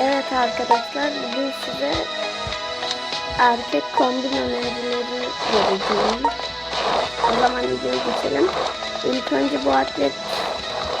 Evet arkadaşlar bugün size erkek kombin önerileri vereceğim. O zaman videoya geçelim. İlk önce bu atlet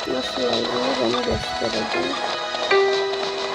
nasıl oynanır onu göstereceğim.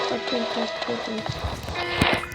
Bakın takmadım.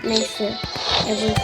Neyse. Evet.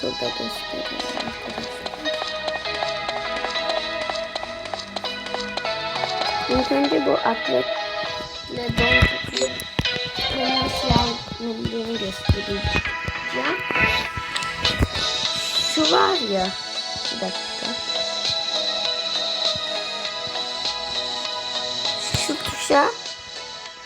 Şurada göstereyim arkadaşlar. İlk önce bu atletle don takımı nasıl yapıldığını göstereceğim. Şu var ya. Bir dakika. Şu tuşa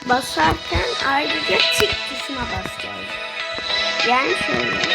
basarken ayrıca çift tuşuna basacağız. Yani şöyle.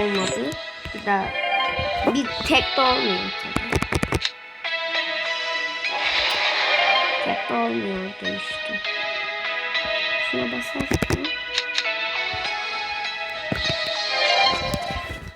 Olmadı. Bir daha. Bir tek de olmuyor de olmuyor demiştim. Şuna basarsan.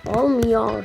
Olmuyor.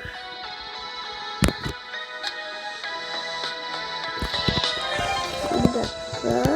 Bir dakika.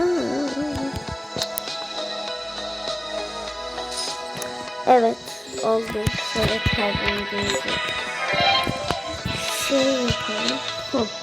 Evet oldu. Şöyle kaybedeceğiz. Şey yapalım. Hı.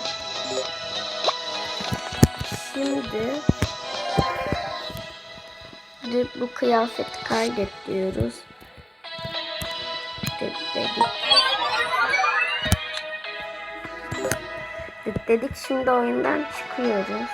Şimdi de bu kıyafeti kaydet diyoruz. De- Dedik. De- Dedik şimdi oyundan çıkıyoruz.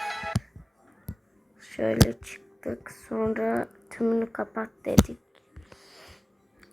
Şöyle çıktık. Sonra tümünü kapat dedik.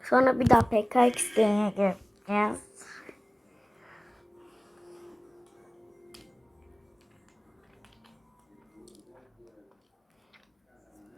Sonra bir daha PKX'de gireceğiz.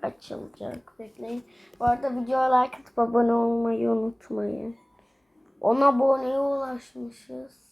Açılacak. Bekleyin. Bu arada videoya like atıp abone olmayı unutmayın. 10 aboneye ulaşmışız.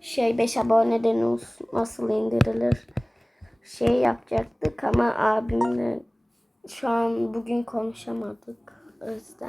Şey 5 aboneden nasıl indirilir? Şey yapacaktık ama abimle şu an bugün konuşamadık o.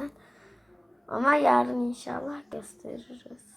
Ama yarın inşallah gösteririz.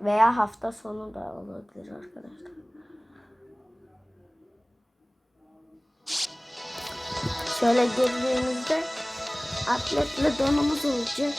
Veya hafta sonu da olabilir arkadaşlar. Şöyle girdiğimizde atletle donumuz olacak.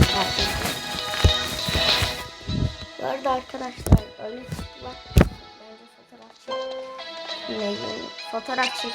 Evet. Bu arkadaşlar öyle çıkmak bence fotoğraf çek. Fotoğraf çek.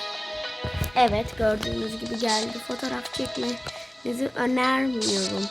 Evet gördüğünüz gibi geldi. Fotoğraf çekmenizi önermiyorum.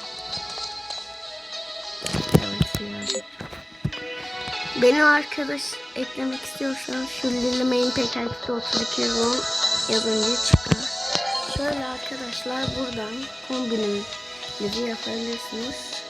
Beni arkadaş eklemek istiyorsanız şu Lili Main PKX'de 32 yazın yazınca çıkar. Şöyle arkadaşlar buradan kombininizi yapabilirsiniz.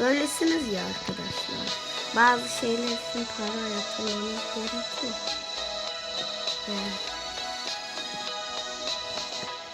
Böylesiniz ya arkadaşlar. Bazı şeyler için para yatırmanız gerekiyor. Yani.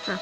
Ha.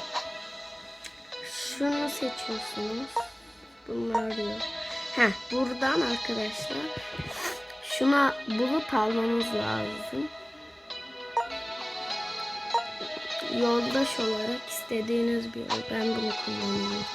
Şunu seçiyorsunuz. Bunlar diyor. Ha, buradan arkadaşlar şuna bulup almanız lazım. Yoldaş olarak istediğiniz bir yol. Ben bunu kullanıyorum.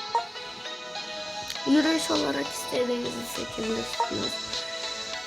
Yürüyüş olarak istediğinizi seçebilirsiniz.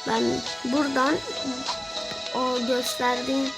Ben buradan o gösterdiğim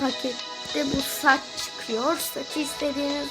pakette bu saç çıkıyor. Saçı istediğiniz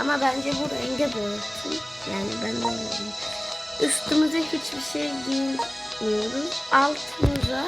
ama bence bu renge boyatın. Yani ben de öyle Üstümüze hiçbir şey giymiyoruz. Altımıza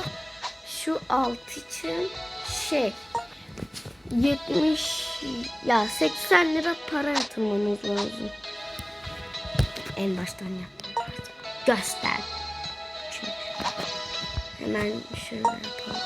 şu alt için şey 70 ya 80 lira para yatırmanız lazım. En baştan lazım. Göster. Çünkü. Hemen şöyle yapalım.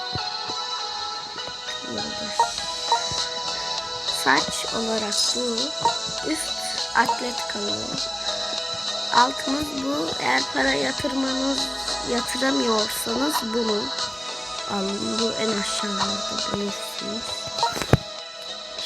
Saç olarak bu. Üst atlet kalıyor. Altımız bu. Eğer para yatırmanız yatıramıyorsanız bunu alın. Bu en aşağılarda bulursunuz.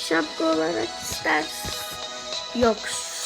Şapka olarak isterseniz yok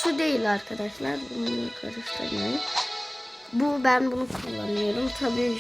şu değil arkadaşlar. Bunu karıştırmayın. Bu ben bunu kullanıyorum. Tabii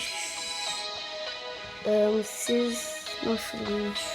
e, siz nasıl?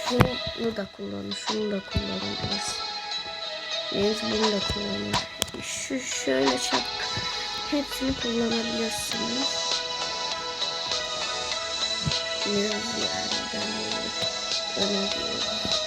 Şunu da kullanın. Şunu da kullanabilirsiniz. Neyse bunu da kullanın. Şu şöyle şapka hepsini kullanabilirsiniz. yerden öneriyorum.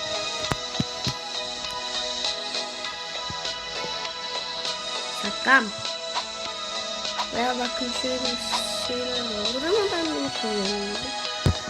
Şakam. Veya bakın şöyle şeyler olur ama ben bunu kullanıyorum.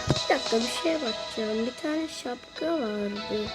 Bir dakika bir şeye bakacağım. Bir tane şapka vardı.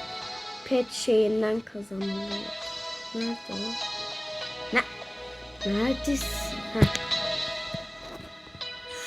Pet şeyinden kazanılıyor. Nerede o? Ne? Neredesin? Heh.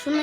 Şunu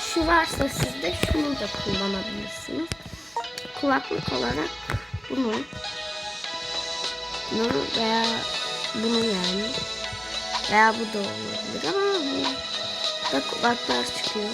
şu varsa sizde şunu da kullanabilirsiniz. Kulaklık olarak bunu bunu veya bunu yani veya bu da olabilir ama bu da kulaklar çıkıyor.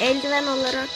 Eldiven olarak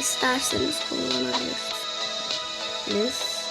isterseniz kullanabilirsiniz.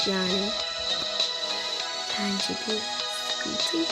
Yani bence bir sıkıntı yok.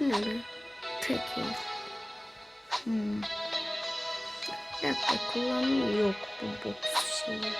Bu ne be? Peki. Hmm. Bir dakika yok bu box şeyi.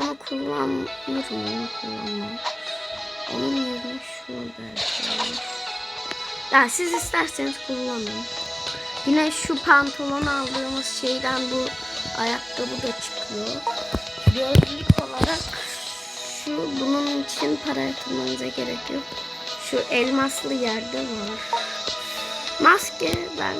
Onu kullanırım, onu kullanmam. Onun Ya siz isterseniz kullanın. Yine şu pantolon aldığımız şeyden bu ayakkabı da çıkıyor. Gözlük olarak şu bunun için para yatırmanıza gerek yok. Şu elmaslı yerde var. Maske ben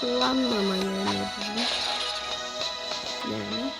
kullanmamayı öneririm. Yani.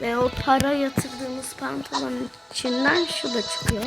Ve o para yatırdığımız pantolonun içinden şu da çıkıyor.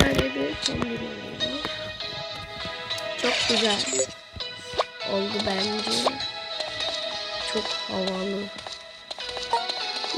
Şöyle bir oluyor. Çok güzel oldu bence. Çok havalı.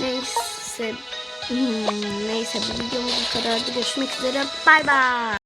Neyse. Hmm, neyse bu videomuz bu kadar. Görüşmek üzere. Bay bay.